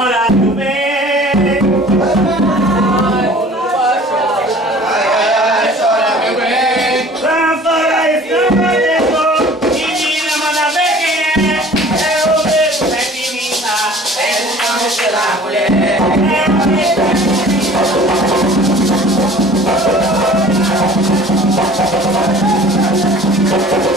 mulher.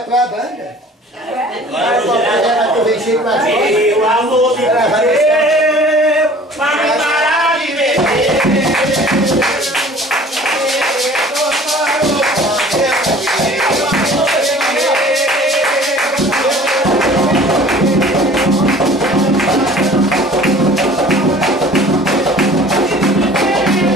vai pra banda. Vai pra banda, vai corrigir com as costas.